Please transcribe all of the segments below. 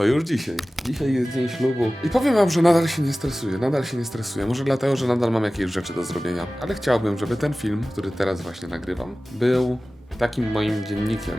To już dzisiaj. Dzisiaj jest dzień ślubu. I powiem wam, że nadal się nie stresuję, nadal się nie stresuję. Może dlatego, że nadal mam jakieś rzeczy do zrobienia. Ale chciałbym, żeby ten film, który teraz właśnie nagrywam, był takim moim dziennikiem.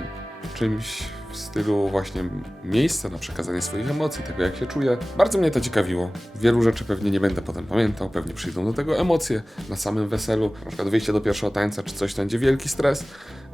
Czymś w stylu właśnie miejsca na przekazanie swoich emocji, tego jak się czuję. Bardzo mnie to ciekawiło. Wielu rzeczy pewnie nie będę potem pamiętał, pewnie przyjdą do tego emocje na samym weselu, na przykład wyjście do pierwszego tańca, czy coś będzie wielki stres.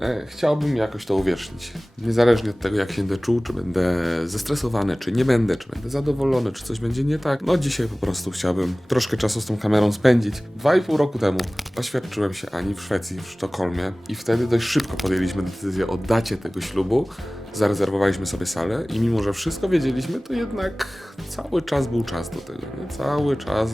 E, chciałbym jakoś to uwiecznić. Niezależnie od tego, jak się będę czuł, czy będę zestresowany, czy nie będę, czy będę zadowolony, czy coś będzie nie tak. No dzisiaj po prostu chciałbym troszkę czasu z tą kamerą spędzić. Dwa i pół roku temu oświadczyłem się Ani w Szwecji, w Sztokholmie i wtedy dość szybko podjęliśmy decyzję o dacie tego ślubu. Zarezerwowaliśmy sobie salę i mimo, że wszystko wiedzieliśmy, to jednak cały czas był czas do tego. Nie? Cały czas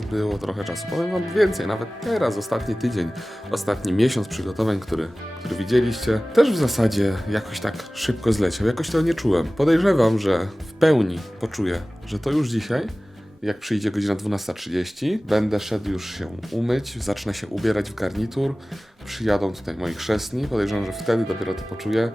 było trochę czasu. Powiem wam więcej, nawet teraz, ostatni tydzień, ostatni miesiąc przygotowań, który, który widzieliście, też w zasadzie jakoś tak szybko zleciał. Jakoś to nie czułem. Podejrzewam, że w pełni poczuję, że to już dzisiaj jak przyjdzie godzina 12.30, będę szedł już się umyć, zacznę się ubierać w garnitur, przyjadą tutaj moi chrzestni, podejrzewam, że wtedy dopiero to poczuję.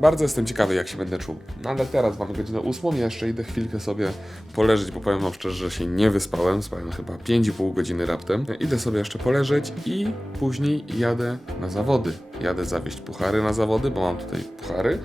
Bardzo jestem ciekawy, jak się będę czuł. No ale teraz mamy godzinę 8, ja jeszcze idę chwilkę sobie poleżeć, bo powiem wam szczerze, że się nie wyspałem, spałem chyba 5,5 godziny raptem. Idę sobie jeszcze poleżeć i później jadę na zawody. Jadę zawieźć puchary na zawody, bo mam tutaj puchary,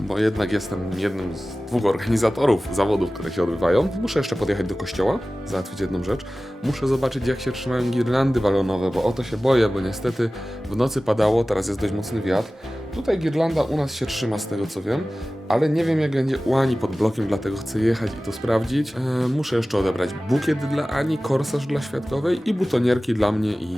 bo jednak jestem jednym z dwóch organizatorów zawodów, które się odbywają. Muszę jeszcze podjechać do kościoła, załatwić jedną rzecz. Muszę zobaczyć, jak się trzymają girlandy balonowe, bo o to się boję, bo niestety w nocy padało, teraz jest dość mocny wiatr. Tutaj girlanda u nas się trzyma, z tego co wiem, ale nie wiem, jak będzie u Ani pod blokiem, dlatego chcę jechać i to sprawdzić. E, muszę jeszcze odebrać bukiet dla Ani, korsarz dla świadkowej i butonierki dla mnie i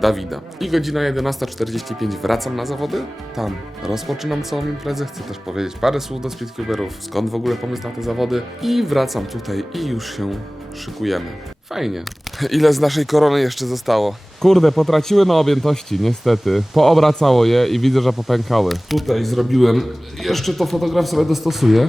Dawida. I godzina 11.45 wracam na zawody. Tam rozpoczynam całą imprezę. Chcę też powiedzieć parę słów do speedcuberów, skąd w ogóle pomysł na te zawody. I wracam tutaj i już się szykujemy. Fajnie. Ile z naszej korony jeszcze zostało? Kurde, potraciły na objętości, niestety. Poobracało je i widzę, że popękały. Tutaj zrobiłem. Jeszcze to fotograf sobie dostosuje.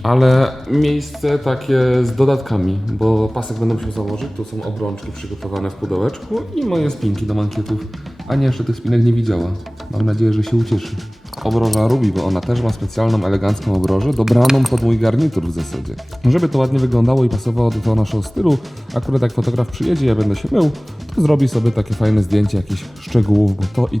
Ale miejsce takie z dodatkami, bo pasek będę musiał założyć. Tu są obrączki przygotowane w pudełeczku i moje spinki do mankietów. Ania jeszcze tych spinek nie widziała. Mam nadzieję, że się ucieszy. Obroża Ruby, bo ona też ma specjalną, elegancką obrożę, dobraną pod mój garnitur w zasadzie. Żeby to ładnie wyglądało i pasowało do tego naszego stylu, akurat jak fotograf przyjedzie, ja będę się mył, to zrobi sobie takie fajne zdjęcie jakichś szczegółów, bo to i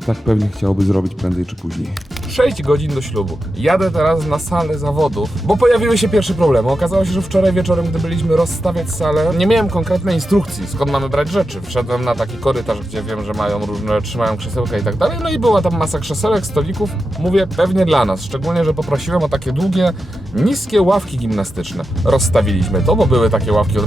tak pewnie chciałby zrobić prędzej czy później. 6 godzin do ślubu. Jadę teraz na salę zawodów, bo pojawiły się pierwsze problemy. Okazało się, że wczoraj wieczorem, gdy byliśmy rozstawiać salę, nie miałem konkretnej instrukcji, skąd mamy brać rzeczy. Wszedłem na taki korytarz, gdzie wiem, że mają różne, trzymają krzesełka i tak dalej, no i była tam masa krzesełek, stolików, mówię, pewnie dla nas. Szczególnie, że poprosiłem o takie długie, niskie ławki gimnastyczne. Rozstawiliśmy to, bo były takie ławki, od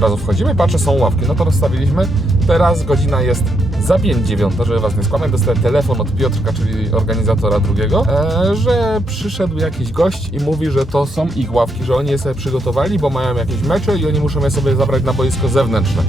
razu wchodzimy, patrzę, są ławki, no to rozstawiliśmy. Teraz godzina jest za 5 dziewiąta, żeby was nie skłamać, dostałem telefon od Piotrka, czyli organizatora drugiego, e, że przyszedł jakiś gość i mówi, że to są ich ławki, że oni je sobie przygotowali, bo mają jakieś mecze i oni muszą je sobie zabrać na boisko zewnętrzne.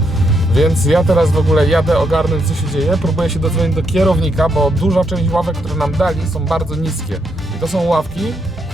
Więc ja teraz w ogóle jadę ogarnąć, co się dzieje. Próbuję się dodzwonić do kierownika, bo duża część ławek, które nam dali, są bardzo niskie. I to są ławki,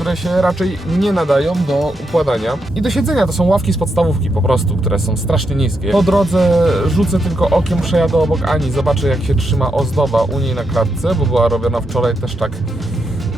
które się raczej nie nadają do układania. I do siedzenia to są ławki z podstawówki po prostu, które są strasznie niskie. Po drodze rzucę tylko okiem, przejadę obok Ani, zobaczę jak się trzyma ozdoba u niej na klatce, bo była robiona wczoraj też tak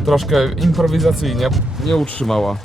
troszkę improwizacyjnie. Nie utrzymała.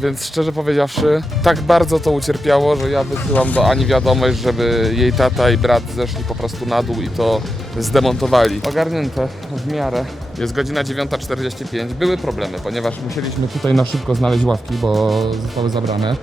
Więc szczerze powiedziawszy, tak bardzo to ucierpiało, że ja wysyłam do Ani wiadomość, żeby jej tata i brat zeszli po prostu na dół i to zdemontowali. Ogarnięte w miarę. Jest godzina 9.45. Były problemy, ponieważ musieliśmy tutaj na szybko znaleźć ławki, bo zostały zabrane.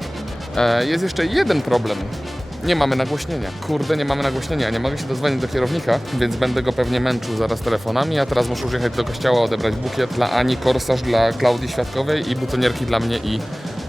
E, jest jeszcze jeden problem. Nie mamy nagłośnienia. Kurde, nie mamy nagłośnienia. Nie mogę się dodzwonić do kierownika, więc będę go pewnie męczył zaraz telefonami. A teraz muszę już jechać do kościoła, odebrać bukiet dla Ani, korsarz dla Klaudii Świadkowej i butonierki dla mnie i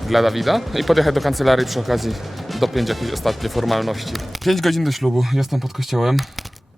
dla Dawida. I podjechać do kancelarii przy okazji dopiąć jakieś ostatnie formalności. 5 godzin do ślubu, jestem pod kościołem.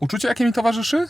Uczucie, jakie mi towarzyszy?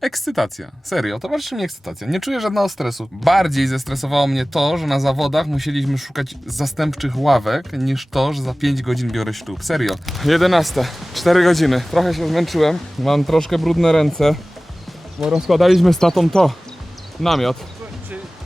Ekscytacja. Serio, towarzyszy mi ekscytacja. Nie czuję żadnego stresu. Bardziej zestresowało mnie to, że na zawodach musieliśmy szukać zastępczych ławek, niż to, że za 5 godzin biorę ślub. Serio. 11. 4 godziny. Trochę się zmęczyłem. Mam troszkę brudne ręce, bo rozkładaliśmy z tatą to. Namiot.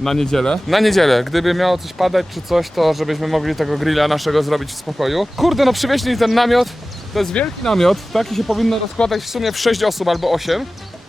Na niedzielę? Na niedzielę. Gdyby miało coś padać czy coś, to żebyśmy mogli tego grilla naszego zrobić w spokoju. Kurde, no przywieźli ten namiot. To jest wielki namiot. Taki się powinno rozkładać w sumie w 6 osób albo 8.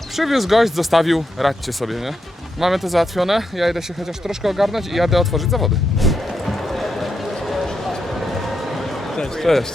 Przywiózł gość, zostawił. Radźcie sobie, nie? Mamy to załatwione. Ja idę się chociaż troszkę ogarnąć i jadę otworzyć zawody. Cześć. Cześć.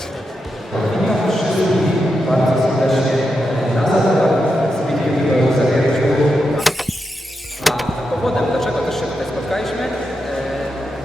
Powodem, dlaczego też się tutaj spotkaliśmy,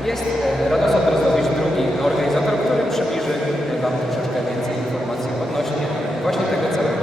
e, jest e, Radosław Drozdowicz, drugi organizator, który przybliży Wam troszeczkę więcej informacji odnośnie właśnie tego całego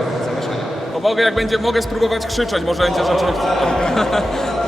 mogę, jak będzie, mogę spróbować krzyczeć, może będzie rzeczywiście.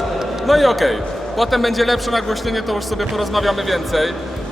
No i okej. Potem będzie lepsze nagłośnienie, to już sobie porozmawiamy więcej.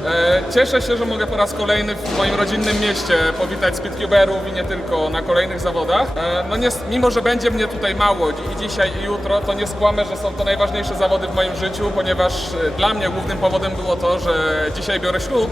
E, cieszę się, że mogę po raz kolejny w moim rodzinnym mieście powitać speedcuberów i nie tylko na kolejnych zawodach. E, no nie, mimo, że będzie mnie tutaj mało i dzisiaj i jutro, to nie skłamę, że są to najważniejsze zawody w moim życiu, ponieważ e, dla mnie głównym powodem było to, że dzisiaj biorę ślub,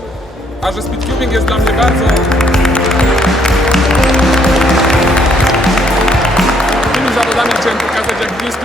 a że speedcubing jest dla mnie bardzo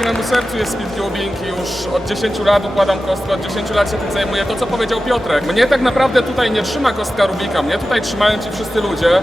memu sercu jest speedcubing. Już od 10 lat układam kostkę, od 10 lat się tym zajmuję. To, co powiedział Piotrek. Mnie tak naprawdę tutaj nie trzyma kostka Rubika, mnie tutaj trzymają ci wszyscy ludzie.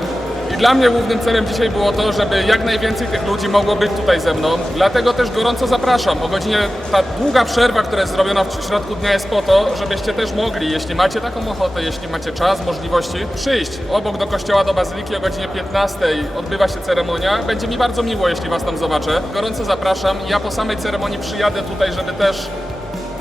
I dla mnie głównym celem dzisiaj było to, żeby jak najwięcej tych ludzi mogło być tutaj ze mną. Dlatego też gorąco zapraszam. O godzinie ta długa przerwa, która jest zrobiona w środku dnia jest po to, żebyście też mogli, jeśli macie taką ochotę, jeśli macie czas, możliwości, przyjść obok do kościoła do Bazyliki o godzinie 15 odbywa się ceremonia. Będzie mi bardzo miło, jeśli Was tam zobaczę. Gorąco zapraszam. Ja po samej ceremonii przyjadę tutaj, żeby też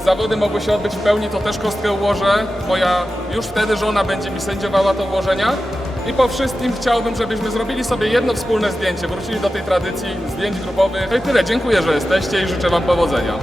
zawody mogły się odbyć w pełni, to też kostkę ułożę. Moja już wtedy żona będzie mi sędziowała to ułożenia. I po wszystkim chciałbym, żebyśmy zrobili sobie jedno wspólne zdjęcie, wrócili do tej tradycji zdjęć grupowych. No i tyle, dziękuję, że jesteście i życzę Wam powodzenia.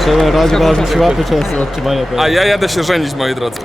Trzeba radzić, że się łapy często odtrzymania tego. A ja jadę się żenić, moi drodzy.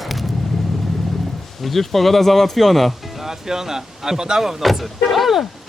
Widzisz, pogoda załatwiona. Załatwiona, ale padało w nocy.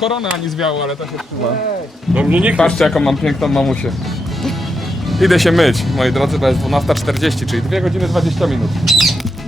Korona ani zwiało, ale to się trzyma. Do mnie nie Patrzcie, jaką mam piękną mamusię. Idę się myć, moi drodzy, bo jest 12.40, czyli 2 godziny 20 minut.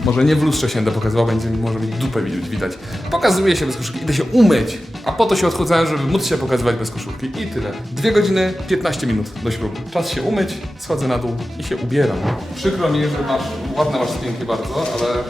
Może nie w lustrze się będę pokazywał, będzie może mi dupę widać, widać. Pokazuję się bez koszulki, idę się umyć, a po to się odchudzałem, żeby móc się pokazywać bez koszulki i tyle. 2 godziny 15 minut do ślubu. Czas się umyć, schodzę na dół i się ubieram. Przykro mi, że masz, ładne masz spięki bardzo, ale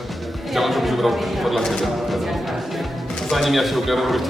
chciałem, żebyś wybrał to dla Ciebie. Zanim ja się ubiorę, umył.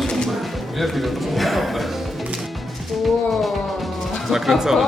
Wiesz że to są naprawdę zakręcone.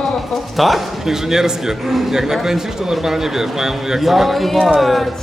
Tak? Inżynierskie. Jak nakręcisz, to normalnie wiesz, mają jak Jaki walec.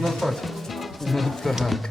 No chodź. No tak.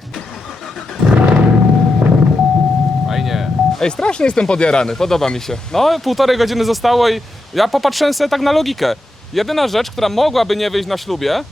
Fajnie. Ej, strasznie jestem podjarany, podoba mi się. No, półtorej godziny zostało i ja popatrzyłem sobie tak na logikę. Jedyna rzecz, która mogłaby nie wyjść na ślubie,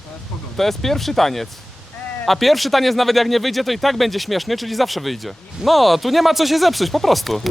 to jest pierwszy taniec. A pierwszy taniec nawet jak nie wyjdzie, to i tak będzie śmieszny, czyli zawsze wyjdzie. No, tu nie ma co się zepsuć, po prostu.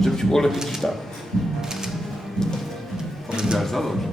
Żeby ci było lepiej tak. Powiedziałeś za dobrze.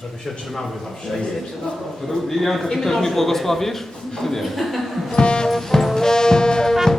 Żeby się trzymały zawsze. Lilianka, ty też mi błogosławisz? Czy nie?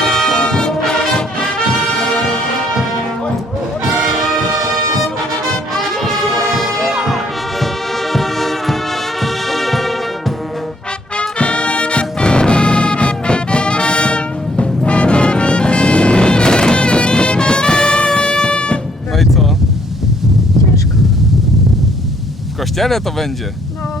Kościele to będzie. No.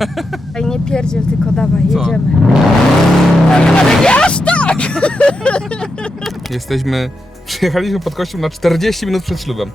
Ej, nie pierdziel, tylko dawaj, Co? jedziemy. Jesteśmy, przyjechaliśmy pod kościół na 40 minut przed ślubem.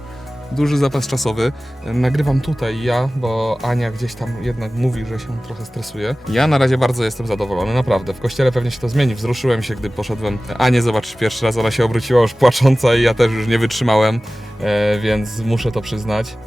Duży zapas czasowy. Nagrywam tutaj ja, bo Ania gdzieś tam jednak mówi, że się trochę stresuje. Ja na razie bardzo jestem zadowolony, naprawdę. W kościele pewnie się to zmieni. Wzruszyłem się, gdy poszedłem Anię zobaczyć pierwszy raz. Ona się obróciła już płacząca i ja też już nie wytrzymałem, e, więc muszę to przyznać.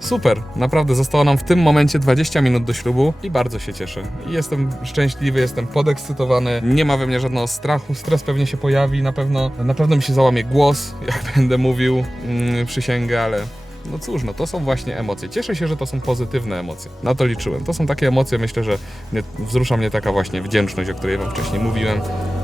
Super, naprawdę zostało nam w tym momencie 20 minut do ślubu i bardzo się cieszę. Jestem szczęśliwy, jestem podekscytowany, nie ma we mnie żadnego strachu, stres pewnie się pojawi, na pewno, na pewno mi się załamie głos, jak będę mówił mm, przysięgę, ale no cóż, no to są właśnie emocje. Cieszę się, że to są pozytywne emocje. Na to liczyłem. To są takie emocje, myślę, że mnie, wzrusza mnie taka właśnie wdzięczność, o której wam wcześniej mówiłem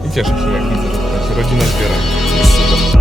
i cieszę się, jak widzę, że rodzina zbiera. Super.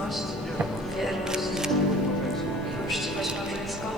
Miłość, wierność uczciwość małżeńską.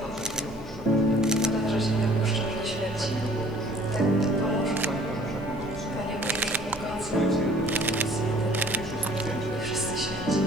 Podam, że Cię nie opuszczę do śmierci. Tak mi to pomóż. Panie Boże Wszechmogący, i wszyscy święci.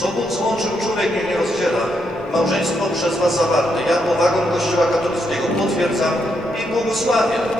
Co Bóg złączył, człowiek nie rozdziela. Małżeństwo przez Was zawarte. Ja powagą Kościoła katolickiego potwierdzam i błogosławię.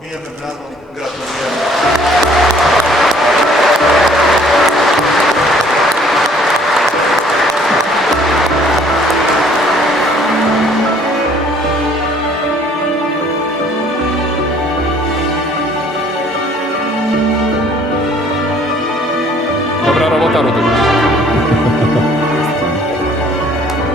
Bijemy brawo. Gratulujemy. Dobra robota, Rudy.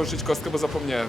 Pożyczyć kostkę, bo zapomniałem.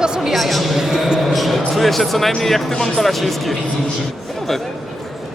To są jaja. Czuję się co najmniej jak Tymon Kolasiński. Gotowy.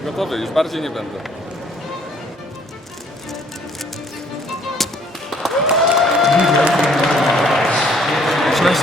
Gotowy, już bardziej nie będę.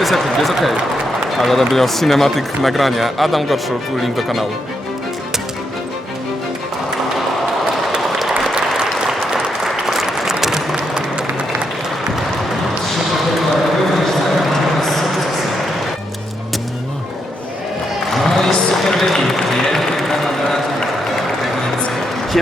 sekund, jest okej. Ale robię cinematic nagrania. Adam Gorszur, tu link do kanału.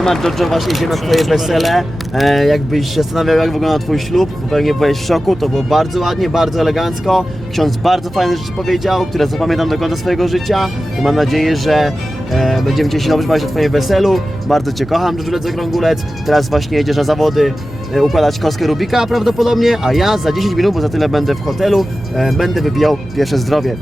Siema Jojo, właśnie idziemy na twoje wesele. E, jakbyś się zastanawiał jak wygląda twój ślub, to pewnie byłeś w szoku, to było bardzo ładnie, bardzo elegancko. Ksiądz bardzo fajne rzeczy powiedział, które zapamiętam do końca swojego życia i mam nadzieję, że e, będziemy cię się dobrze bawić na twoim weselu. Bardzo cię kocham, Jojo Zakrągulec. Teraz właśnie jedziesz na zawody e, układać kostkę Rubika prawdopodobnie, a ja za 10 minut, bo za tyle będę w hotelu, e, będę wybijał pierwsze zdrowie.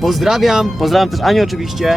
Pozdrawiam, pozdrawiam też Anię oczywiście.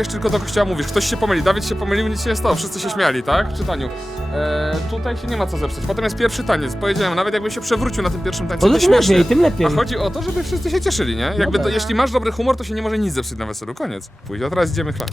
Idziesz tylko do kościoła, mówisz, ktoś się pomyli, Dawid się pomylił, nic się nie stało, wszyscy się śmiali, tak? W czytaniu. E, tutaj się nie ma co zepsuć. Potem jest pierwszy taniec. Powiedziałem, nawet jakbym się przewrócił na tym pierwszym tańcu, to, śmiesznie. tym lepiej. A chodzi o to, żeby wszyscy się cieszyli, nie? Jakby to, jeśli masz dobry humor, to się nie może nic zepsuć na weselu. Koniec. Pójdź, a teraz idziemy chlać.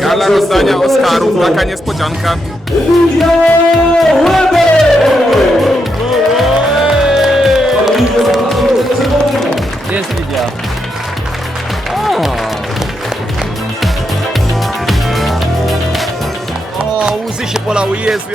Gala rozdania Oscarów, taka niespodzianka. Jest łzy się polały, jest.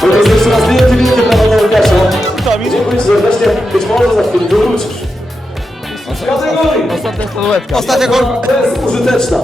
To jest jeszcze raz wielkie, wielkie brawa dla Łukasza. Dziękuję Ci serdecznie. Być może za chwilę wrócisz. Kategorii Ostatnia statuetka. Ostatnia gol. bezużyteczna.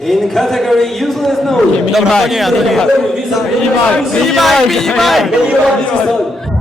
In category useless no. Dobra, to nie ja, to nie ja. B 班，B 班，B 班。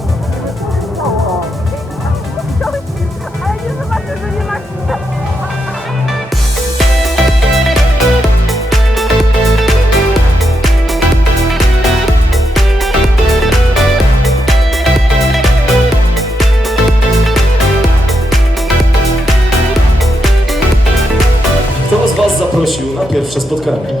Spotkanie.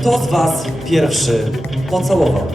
Kto z Was pierwszy pocałował?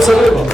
Nie.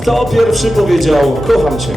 Kto pierwszy powiedział kocham Cię?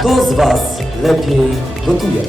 Kto z Was lepiej gotuje?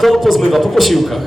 Kto pozmywa po posiłkach?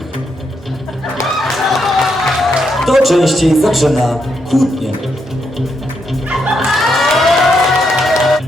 Kto częściej zaczyna kłótnie?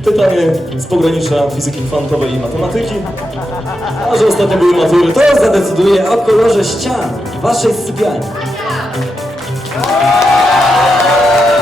Pytanie z pogranicza fizyki kwantowej i matematyki. A że ostatnio były matury, to Kto zadecyduje o kolorze ścian Waszej sypialni?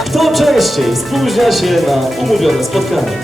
kto częściej spóźnia się na umówione spotkanie?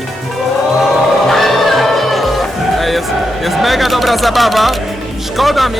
Jest, jest mega dobra zabawa. Szkoda mi,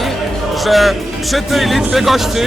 że przy tej liczbie gości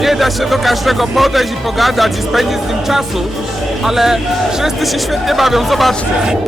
nie da się do każdego podejść i pogadać i spędzić z nim czasu, ale wszyscy się świetnie bawią, zobaczcie.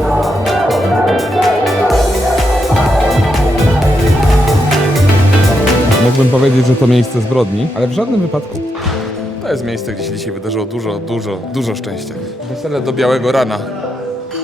Mógłbym powiedzieć, że to miejsce zbrodni, ale w żadnym wypadku. To jest miejsce, gdzie się dzisiaj wydarzyło dużo, dużo, dużo szczęścia. Wesele do białego rana.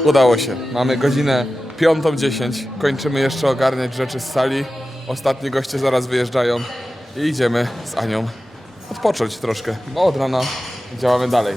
Udało się. Mamy godzinę 5.10. Kończymy jeszcze ogarniać rzeczy z sali. Ostatni goście zaraz wyjeżdżają. I idziemy z Anią odpocząć troszkę, bo od rana działamy dalej.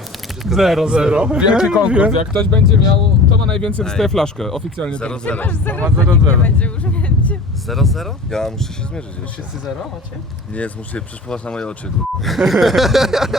Zero, zero. Wielki konkurs. Jak ktoś będzie miał, to ma najwięcej dostaje flaszkę. Oficjalnie. 0-0. Ma 0-0. będzie urzędzie. 0-0? Ja muszę się zmierzyć jeszcze. Wszyscy 0 macie? Nie, muszę się przyszpływać na moje oczy.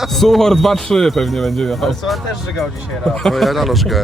Suchor 2-3 pewnie będzie miał. Moja ranoszkę.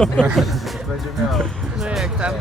No jak tam?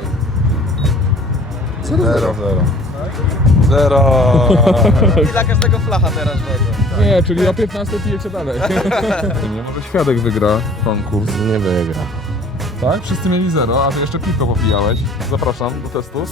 0. Dla każdego flacha teraz wodzę. Nie, czyli o 15 pijecie dalej. Nie, może świadek wygra konkurs. Nie wygra. Tak? Wszyscy mieli 0, a ty jeszcze piwko popijałeś. Zapraszam do testu.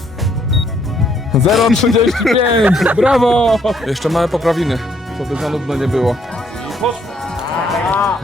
0,35! Brawo! Jeszcze małe poprawiny, żeby za nudno nie było.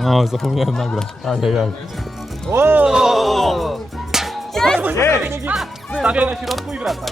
No, zapomniałem nagrać. Ajajaj. Stawiaj na środku i wracaj.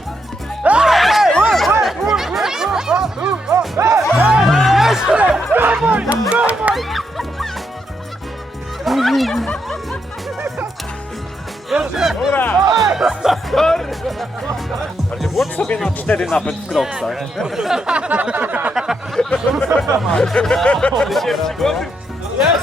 Włącz sobie na cztery nawet w kroksach.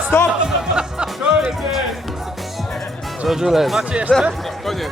Stop! Macie jeszcze? Koniec.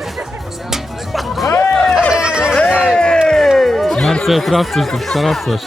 Marcel, traf coś, traf coś.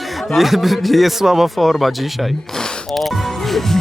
Nie jest słaba forma dzisiaj.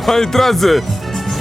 Moi drodzy,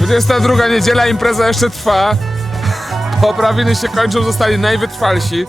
22 niedziela, impreza jeszcze trwa. Poprawiny się kończą, zostali najwytrwalsi.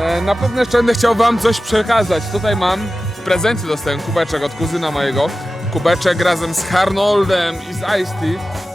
E, na pewno jeszcze będę chciał wam coś przekazać. Tutaj mam w prezencie dostałem kubeczek od kuzyna mojego. Kubeczek razem z Harnoldem i z Ice.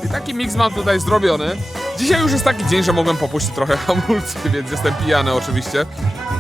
I taki miks mam tutaj zrobiony. Dzisiaj już jest taki dzień, że mogłem popuścić trochę hamulcy, więc jestem pijany oczywiście.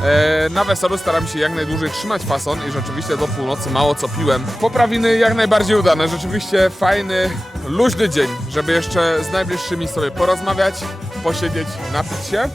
E, na weselu staram się jak najdłużej trzymać fason i rzeczywiście do północy mało co piłem. Poprawiny jak najbardziej udane, rzeczywiście fajny, luźny dzień, żeby jeszcze z najbliższymi sobie porozmawiać, posiedzieć, napić się.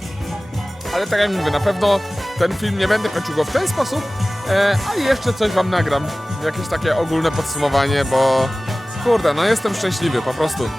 Ale tak jak mówię, na pewno ten film nie będę kończył go w ten sposób, e, a jeszcze coś wam nagram. Jakieś takie ogólne podsumowanie, bo kurde, no jestem szczęśliwy po prostu.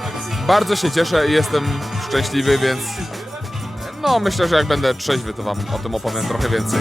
Bardzo się cieszę i jestem szczęśliwy, więc no myślę, że jak będę trzeźwy, to wam o tym opowiem trochę więcej.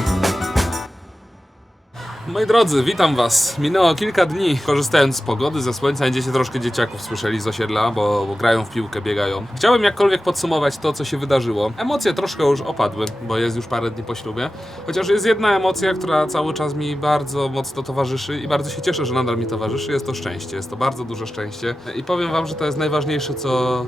Moi drodzy, witam was. Minęło kilka dni. Korzystając z pogody, ze słońca, będziecie troszkę dzieciaków słyszeli z osiedla, bo, bo grają w piłkę, biegają. Chciałbym jakkolwiek podsumować to, co się wydarzyło. Emocje troszkę już opadły, bo jest już parę dni po ślubie. Chociaż jest jedna emocja, która cały czas mi bardzo mocno towarzyszy i bardzo się cieszę, że nadal mi towarzyszy. Jest to szczęście. Jest to bardzo duże szczęście. I powiem wam, że to jest najważniejsze, co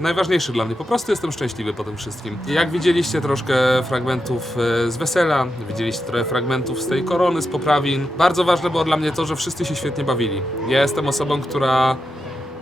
najważniejszy dla mnie. Po prostu jestem szczęśliwy po tym wszystkim. Jak widzieliście troszkę fragmentów e, z wesela, widzieliście trochę fragmentów z tej korony, z poprawin. Bardzo ważne było dla mnie to, że wszyscy się świetnie bawili. Ja jestem osobą, która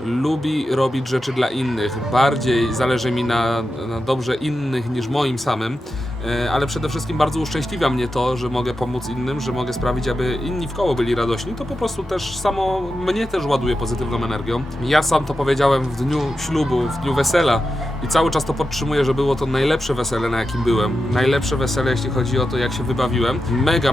lubi robić rzeczy dla innych. Bardziej zależy mi na, na dobrze innych niż moim samym. E, ale przede wszystkim bardzo uszczęśliwia mnie to, że mogę pomóc innym, że mogę sprawić, aby inni w koło byli radośni, to po prostu też samo mnie też ładuje pozytywną energią. Ja sam to powiedziałem w dniu ślubu, w dniu wesela i cały czas to podtrzymuję, że było to najlepsze wesele, na jakim byłem. Najlepsze wesele, jeśli chodzi o to, jak się wybawiłem. Mega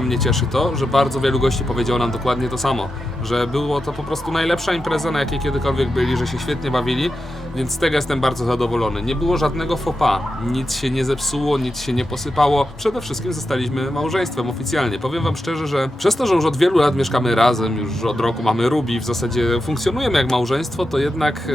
mnie cieszy to, że bardzo wielu gości powiedziało nam dokładnie to samo, że było to po prostu najlepsza impreza, na jakiej kiedykolwiek byli, że się świetnie bawili, więc z tego jestem bardzo zadowolony. Nie było żadnego pas, nic się nie zepsuło, nic się nie posypało. Przede wszystkim zostaliśmy małżeństwem oficjalnie. Powiem wam szczerze, że przez to, że już od wielu lat mieszkamy razem, już od roku mamy Ruby, w zasadzie funkcjonujemy jak małżeństwo, to jednak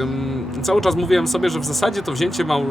cały czas mówiłem sobie, że w zasadzie to wzięcie, mał...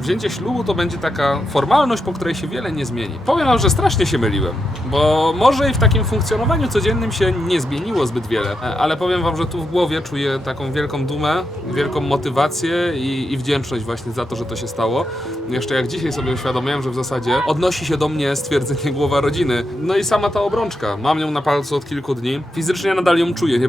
wzięcie ślubu to będzie taka formalność, po której się wiele nie zmieni. Powiem wam, że strasznie się myliłem, bo może i w takim funkcjonowaniu codziennym się nie zmieniło zbyt wiele, e, ale powiem wam, że tu w głowie czuję taką wielką dumę, wielką motywację i, i wdzięczność właśnie za to, że to się stało. Jeszcze jak dzisiaj sobie uświadomiłem, że w zasadzie odnosi się do mnie stwierdzenie głowa rodziny. No i sama ta obrączka. Mam ją na palcu od kilku dni. Fizycznie nadal ją czuję, nie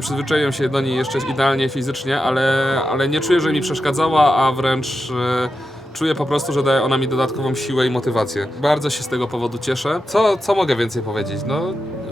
przyzwyczaiłem się do niej jeszcze idealnie fizycznie, ale, ale nie czuję, że mi przeszkadzała, a wręcz... E, Czuję po prostu, że daje ona mi dodatkową siłę i motywację. Bardzo się z tego powodu cieszę. Co, co mogę więcej powiedzieć? No,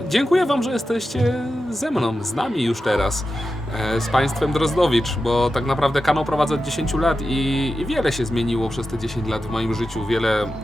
dziękuję Wam, że jesteście ze mną, z nami już teraz, e, z Państwem Drozdowicz, bo tak naprawdę kanał prowadzę od 10 lat i, i wiele się zmieniło przez te 10 lat w moim życiu. Wiele, mm,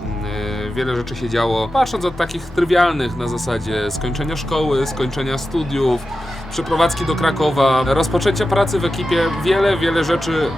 e, wiele rzeczy się działo. Patrząc od takich trywialnych na zasadzie skończenia szkoły, skończenia studiów, przeprowadzki do Krakowa, rozpoczęcia pracy w ekipie, wiele, wiele rzeczy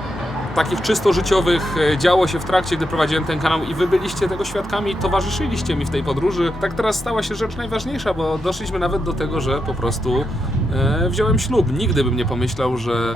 takich czysto życiowych e, działo się w trakcie, gdy prowadziłem ten kanał i wy byliście tego świadkami, towarzyszyliście mi w tej podróży. Tak teraz stała się rzecz najważniejsza, bo doszliśmy nawet do tego, że po prostu e, wziąłem ślub. Nigdy bym nie pomyślał, że,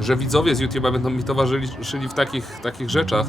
że widzowie z YouTube'a będą mi towarzyszyli w takich, takich rzeczach.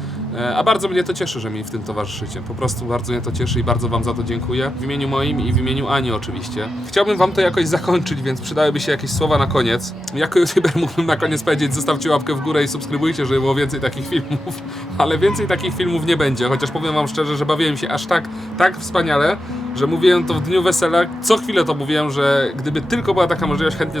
E, a bardzo mnie to cieszy, że mi w tym towarzyszycie. Po prostu bardzo mnie to cieszy i bardzo wam za to dziękuję. W imieniu moim i w imieniu Ani oczywiście. Chciałbym wam to jakoś zakończyć, więc przydałyby się jakieś słowa na koniec. Jako youtuber mógłbym na koniec powiedzieć, zostawcie łapkę w górę i subskrybujcie, żeby było więcej takich filmów. Ale więcej takich filmów nie będzie, chociaż powiem wam szczerze, że bawiłem się aż tak, tak wspaniale, że mówiłem to w dniu wesela. Co chwilę to mówiłem, że gdyby tylko była taka możliwość, chętnie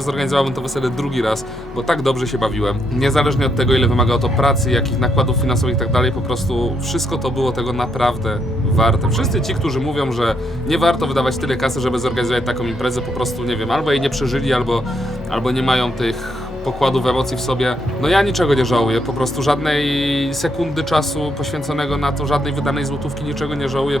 zorganizowałbym to wesele drugi raz, bo tak dobrze się bawiłem. Niezależnie od tego, ile wymagało to pracy, jakich nakładów finansowych i tak dalej, po prostu wszystko to było tego naprawdę warte. Wszyscy ci, którzy mówią, że nie warto wydawać tyle kasy, żeby zorganizować taką imprezę, po prostu nie wiem, albo jej nie przeżyli, albo, albo nie mają tych pokładów emocji w sobie. No ja niczego nie żałuję, po prostu żadnej sekundy czasu poświęconego na to, żadnej wydanej złotówki, niczego nie żałuję,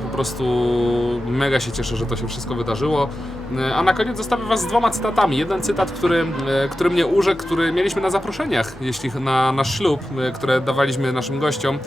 po prostu mega się cieszę, że to się wszystko wydarzyło. E, A na koniec zostawię was z dwoma cytatami. Jeden cytat, który, e, który mnie urzekł, który mieliśmy na zaproszeniach, jeśli na nasz ślub, e, które dawaliśmy naszym gościom.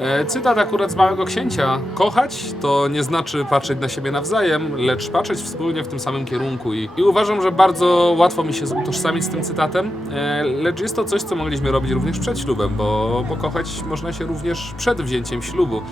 E, Cytat akurat z Małego Księcia. Kochać to nie znaczy patrzeć na siebie nawzajem, lecz patrzeć wspólnie w tym samym kierunku. I, i uważam, że bardzo łatwo mi się utożsamić z tym cytatem, e, lecz jest to coś, co mogliśmy robić również przed ślubem, bo, bo kochać można się również przed wzięciem ślubu.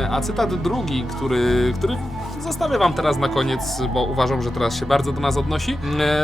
E, A cytat drugi, który, który zostawię Wam teraz na koniec, bo uważam, że teraz się bardzo do nas odnosi,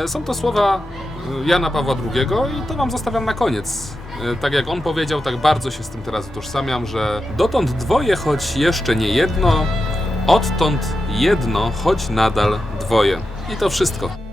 są to słowa Jana Pawła II i to Wam zostawiam na koniec. E, Tak jak on powiedział, tak bardzo się z tym teraz utożsamiam, że dotąd dwoje, choć jeszcze nie jedno, odtąd jedno, choć nadal dwoje. I to wszystko.